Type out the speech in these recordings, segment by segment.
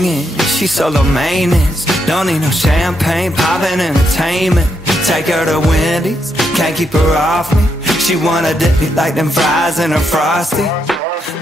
she's solo maintenance Don't need no champagne, poppin' entertainment. Take her to Wendy's, can't keep her off me. She wanna dip me like them fries in her frosty.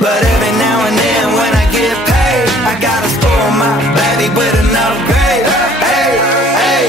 But every now and then when I get paid I gotta spoil my baby with an upgrade Hey, hey,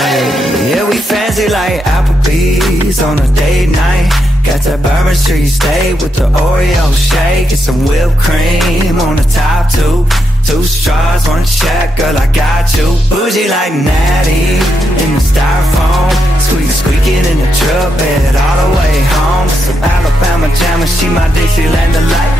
hey. Yeah, we fancy like Applebee's on a date night. Got that Bourbon Street steak with the Oreo shake And some whipped cream on the top too Two straws, one check, girl, I got you. Bougie like Natty in the styrofoam. Squeak, squeaking in the truck bed all the way home. Some Alabama jam and she my Dixieland delight.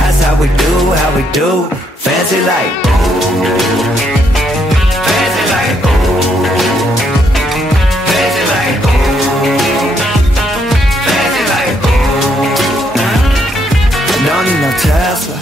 That's how we do, how we do. Fancy like. Fancy like. Fancy like. Fancy like. Don't need no Tesla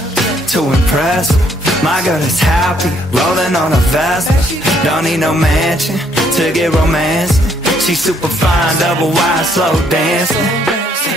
to impress. My girl is happy, rolling on a Vespa Don't need no mansion to get romancing. She's super fine, double wide, slow dancing.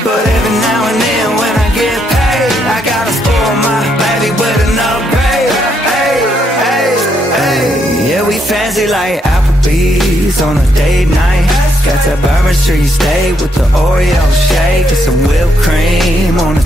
But every now and then when I get paid I gotta spoil my baby with an upgrade. Hey, hey, hey. Yeah, we fancy like Applebee's on a date night. Got that Bourbon Street steak with the Oreo shake. And some whipped cream on the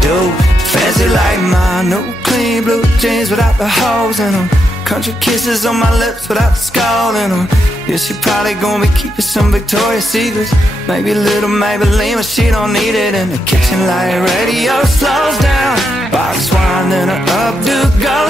do. Fancy like my new clean blue jeans without the holes in them Country kisses on my lips without the Skoal in them Yeah, she probably gonna be keeping some Victoria's Secrets. Maybe a little Maybelline, but she don't need it. In the kitchen light radio slows down. Box wine, then her updo goes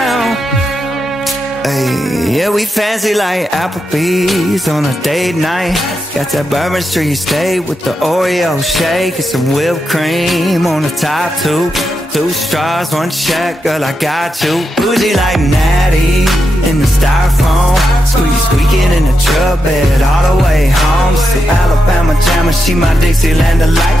yeah, we fancy like Applebee's on a date night. Got that Bourbon Street steak with the Oreo shake and some whipped cream on the top too. Two straws, one check, girl, I got you. Bougie like Natty in the styrofoam. Squeak, squeaking in the truck bed all the way home. Some Alabama jam and she my Dixieland delight.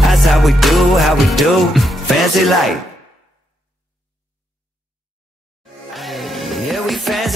That's how we do, how we do. Fancy like.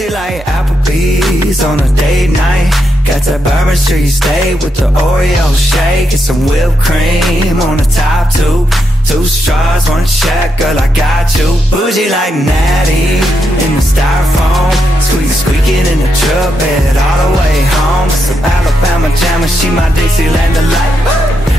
Fancy like Applebee's on a date night. Got that Bourbon Street steak with the Oreo shake and some whipped cream on the top too. Two straws, one check, girl, I got you. Bougie like Natty in the styrofoam. Squeak, squeaking in the truck bed all the way home. Some Alabama jam and she my Dixieland delight.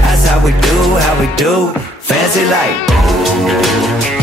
That's how we do, how we do. Fancy like.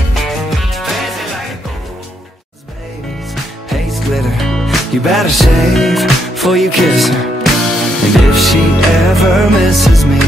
You better shave before you kiss her. And if she ever misses me,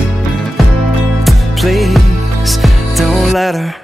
please don't let her.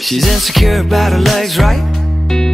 She's insecure about her legs, right?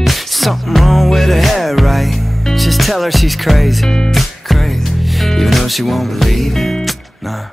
Something wrong with her hair, right? Just tell her she's crazy, crazy. Even though she won't believe it, nah.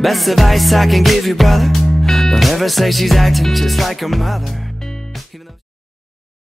Best advice I can give you, brother. Don't ever say she's acting just like her mother.